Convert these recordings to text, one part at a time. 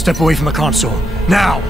Step away from the console. Now!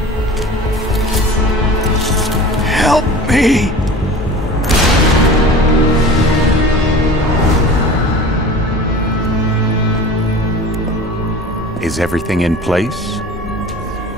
Help me! Is everything in place?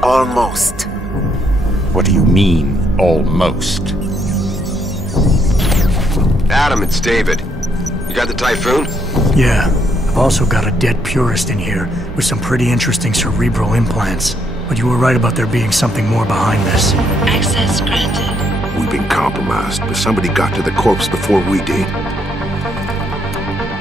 Almost. What do you mean, almost? Adam, it's David. You got the Typhoon? Yeah. I've also got a dead purist in here with some pretty interesting cerebral implants. But you were right about there being something more behind this. Access granted. We've been compromised, but somebody got to the corpse before we did.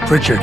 Pritchard,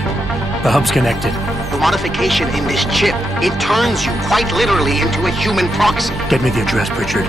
the hub's connected. The modification in this chip, it turns you quite literally into a human proxy. Get me the address, Pritchard.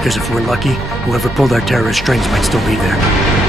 Because if we're lucky, whoever pulled our terrorist strings might still be there.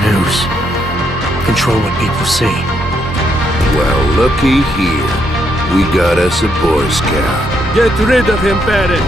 News. Control what people see. Well, looky here. We got us a Boy Scout. Get rid of him, Barrett!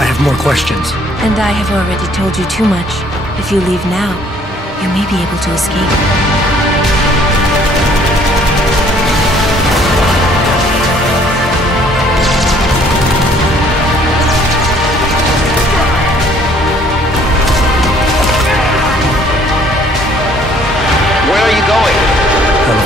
I have more questions. And I have already told you too much. If you leave now, you may be able to escape.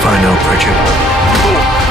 Fine out, Pritchard.